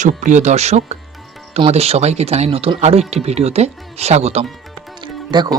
সুপ্রিয় দর্শক, তোমাদের সবাইকে জানাই নতুন আরও একটি ভিডিওতে স্বাগতম। দেখো,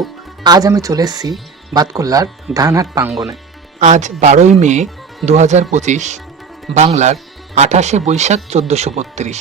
আজ আমি চলে এসেছি বাতকুল্লার ধানহাট প্রাঙ্গণে। আজ বারোই মে দু হাজার পঁচিশ, বাংলার আঠাশে বৈশাখ চোদ্দোশো বত্রিশ।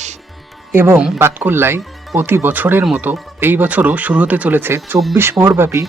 এবং বাতকুল্লায় প্রতি বছরের মতো এই বছরও শুরু হতে চলেছে চব্বিশ প্রহরব্যাপী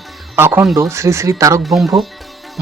অখণ্ড শ্রী শ্রী তারক ব্রহ্ম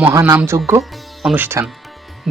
মহানামযজ্ঞ অনুষ্ঠান।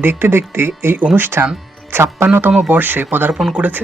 দেখতে দেখতে এই অনুষ্ঠান ছাপ্পান্নতম বর্ষে পদার্পণ করেছে।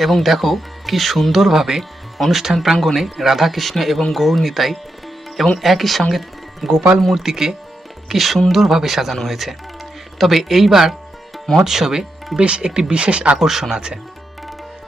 এবং দেখো কি সুন্দরভাবে অনুষ্ঠান প্রাঙ্গণে রাধাকৃষ্ণ এবং গৌর নিতাই এবং একই সঙ্গে গোপাল মূর্তিকে কি সুন্দরভাবে সাজানো হয়েছে। তবে এইবার মহোৎসবে বেশ একটি বিশেষ আকর্ষণ আছে।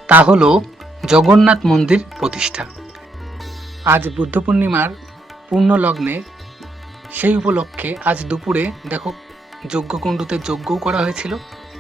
তা হলো জগন্নাথ মন্দির প্রতিষ্ঠা। আজ বুদ্ধ পূর্ণিমার পূর্ণ লগ্নে সেই উপলক্ষে আজ দুপুরে দেখো যজ্ঞকুণ্ডতে যজ্ঞও করা হয়েছিল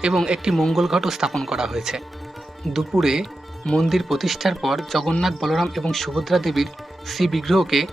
এবং একটি মঙ্গল ঘটও স্থাপন করা হয়েছে। দুপুরে মন্দির প্রতিষ্ঠার পর জগন্নাথ বলরাম এবং সুভদ্রা দেবীর শ্রী বিগ্রহকে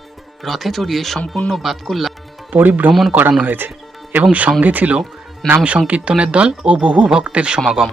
রথে চড়িয়ে সম্পূর্ণ বাতকুল্লা পরিভ্রমণ করানো হয়েছে এবং সঙ্গে ছিল নাম সংকীর্তনের দল ও বহু ভক্তের সমাগম।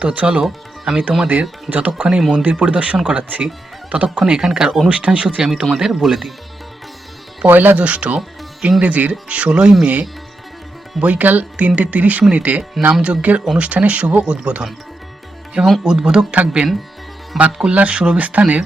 তো চলো, আমি তোমাদের যতক্ষণ এই মন্দির পরিদর্শন করাচ্ছি, ততক্ষণ এখানকার অনুষ্ঠান সূচি আমি তোমাদের বলে দিই। পয়লা জ্যৈষ্ঠ, ইংরেজির ষোলোই মে, বৈকাল তিনটে তিরিশ মিনিটে নামযজ্ঞের অনুষ্ঠানের শুভ উদ্বোধন। এবং উদ্বোধক থাকবেন বাতকুল্লার সুরবিস্থানের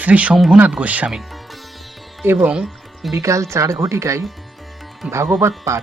শ্রী শম্ভুনাথ গোস্বামী। এবং বিকাল চার ঘটিকায় ভাগবত পাঠ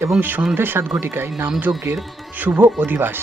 এবং সন্ধে সাত ঘটিকায় নামযজ্ঞের শুভ অধিবাস।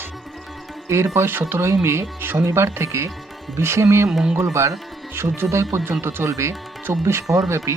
এরপর সতেরোই মে শনিবার থেকে বিশে মে মঙ্গলবার সূর্যোদয় পর্যন্ত চলবে চব্বিশ প্রহরব্যাপী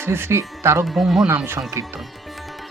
শ্রী শ্রী তারক ব্রহ্ম নাম সংকীর্তন।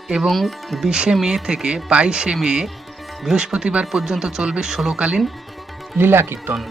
এবং বিশে মে থেকে বাইশে মে বৃহস্পতিবার পর্যন্ত চলবে ষোলোকালীন লীলা কীর্তন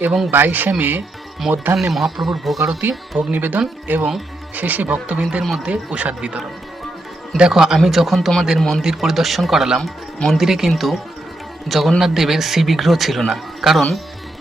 এবং বাইশে মে মধ্যাহ্নে মহাপ্রভুর ভোগারতি, ভোগ নিবেদন এবং শেষে ভক্তবৃন্দের মধ্যে প্রসাদ বিতরণ। দেখো, আমি যখন তোমাদের মন্দির পরিদর্শন করালাম, মন্দিরে কিন্তু জগন্নাথ দেবের শ্রীবিগ্রহ ছিল না। কারণ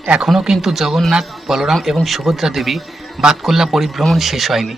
এখনও কিন্তু জগন্নাথ, বলরাম এবং সুভদ্রা দেবী বাতকল্লা পরিভ্রমণ শেষ হয়নি।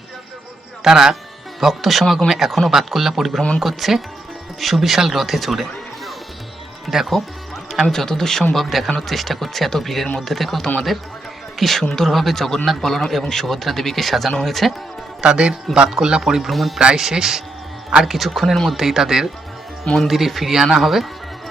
তারা ভক্ত সমাগমে এখনও বাতকল্লা পরিভ্রমণ করছে সুবিশাল রথে চড়ে। দেখো, আমি যতদূর সম্ভব দেখানোর চেষ্টা করছি এত ভিড়ের মধ্যে থেকেও তোমাদের। কি সুন্দরভাবে জগন্নাথ বলরাম এবং সুভদ্রা দেবীকে সাজানো হয়েছে। তাদের বাতকল্লা পরিভ্রমণ প্রায় শেষ। আর কিছুক্ষণের মধ্যেই তাদের মন্দিরে ফিরিয়ে আনা হবে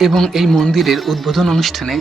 এবং এই মন্দিরের উদ্বোধন অনুষ্ঠানে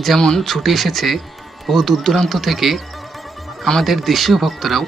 যেমন ছুটে এসেছে বহু দূর দূরান্ত থেকে আমাদের দেশীয় ভক্তরাও,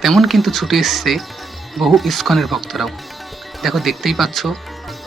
তেমন কিন্তু ছুটে এসছে বহু ইস্কনের ভক্তরাও। দেখো, দেখতেই পাচ্ছ,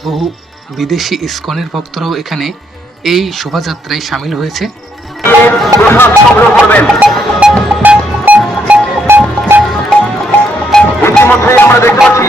বহু বিদেশি ইস্কনের ভক্তরাও এখানে এই শোভাযাত্রায় সামিল হয়েছে। আমরা দেখতে পাচ্ছি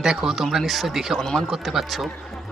দেখো তোমরা নিশ্চয়ই দেখে অনুমান করতে পারছ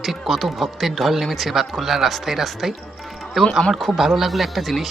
ঠিক কত ভক্তের ঢল নেমেছে বাতকল্লার রাস্তায় রাস্তায়। এবং আমার খুব ভালো লাগল একটা জিনিস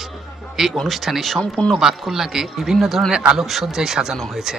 এই অনুষ্ঠানে সম্পূর্ণ বাতকল্লাকে বিভিন্ন ধরনের আলোকসজ্জায় সাজানো হয়েছে।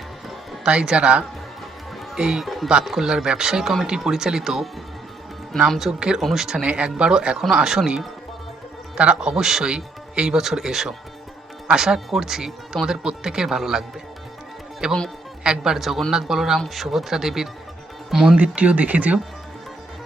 তাই যারা এই বাতকল্লার ব্যবসায়ী কমিটি পরিচালিত নামযজ্ঞের অনুষ্ঠানে একবারও এখনও আসনি, তারা অবশ্যই এই বছর এসো। আশা করছি তোমাদের প্রত্যেকের ভালো লাগবে। এবং একবার জগন্নাথ বলরাম সুভদ্রা দেবীর মন্দিরটিও দেখে যেও।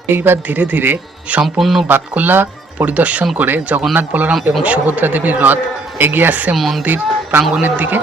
এইবার ধীরে ধীরে সম্পূর্ণ বাতকল্লা পরিদর্শন করে জগন্নাথ বলরাম এবং সুভদ্রা দেবীর রথ এগিয়ে আসছে মন্দির প্রাঙ্গণের দিকে।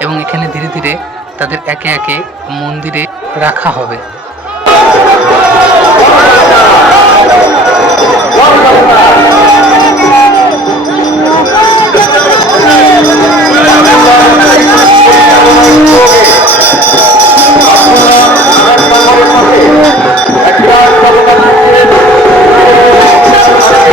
এবং এখানে ধীরে ধীরে তাদের একে একে মন্দিরে রাখা হবে।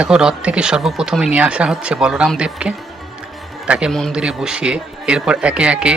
দেখো, রথ থেকে সর্বপ্রথমে নিয়ে আসা হচ্ছে বলরাম দেবকে। তাকে মন্দিরে বসিয়ে এরপর একে একে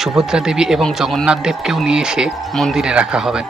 সুভদ্রা দেবী এবং জগন্নাথ দেবকেও নিয়ে এসে মন্দিরে রাখা হবে।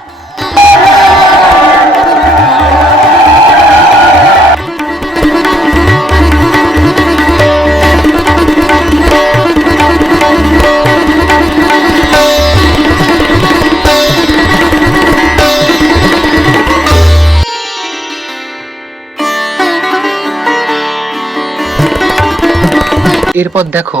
এরপর দেখো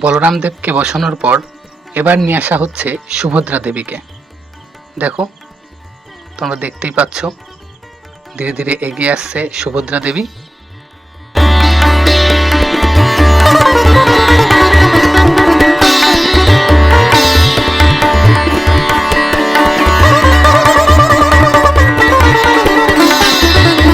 বলরাম দেবকে বসানোর পর এবার নিয়ে আসা হচ্ছে সুভদ্রা দেবীকে। দেখো, তোমরা দেখতেই পাচ্ছ, ধীরে ধীরে এগিয়ে আসছে সুভদ্রা দেবী।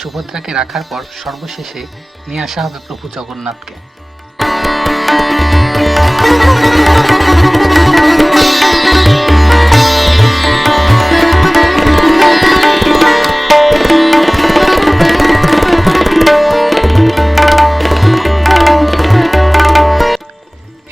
সুভদ্রাকে রাখার পর সর্বশেষে নিয়ে আসা হবে প্রভু জগন্নাথকে।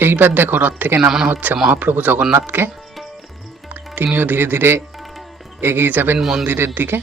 এইবার দেখো রথ থেকে নামানো হচ্ছে মহাপ্রভু জগন্নাথকে। তিনিও ধীরে ধীরে এগিয়ে যাবেন মন্দিরের দিকে।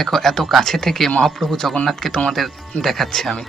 দেখো, এত কাছে থেকে মহাপ্রভু জগন্নাথকে তোমাদের দেখাচ্ছি আমি।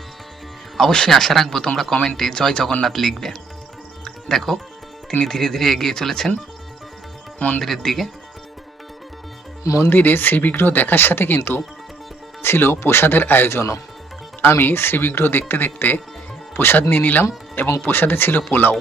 অবশ্যই আশা রাখব তোমরা কমেন্টে জয় জগন্নাথ লিখবে। দেখো, তিনি ধীরে ধীরে এগিয়ে চলেছেন মন্দিরের দিকে। মন্দিরে শ্রীবিগ্রহ দেখার সাথে কিন্তু ছিল প্রসাদের আয়োজনও। আমি শ্রীবিগ্রহ দেখতে দেখতে প্রসাদ নিয়ে নিলাম এবং প্রসাদে ছিল পোলাও।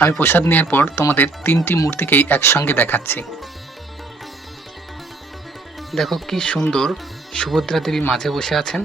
আমি প্রসাদ নেওয়ার পর তোমাদের তিনটি মূর্তিকেই একসঙ্গে দেখাচ্ছি। দেখো কি সুন্দর সুভদ্রা দেবী মাঝে বসে আছেন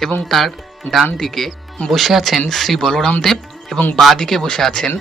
এবং তার ডান দিকে বসে আছেন শ্রী বলরাম দেব এবং বাঁ দিকে বসে আছেন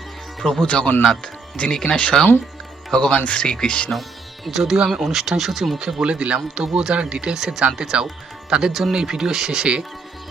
প্রভু জগন্নাথ, যিনি কিনা স্বয়ং ভগবান শ্রীকৃষ্ণ। যদিও আমি অনুষ্ঠান সূচি মুখে বলে দিলাম, তবুও যারা ডিটেলসে জানতে চাও, তাদের জন্য এই ভিডিও শেষে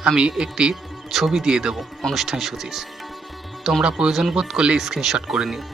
আমি একটি ছবি দিয়ে দেব অনুষ্ঠান সূচির তোমরা প্রয়োজন বোধ করলে স্ক্রিনশট করে নিও।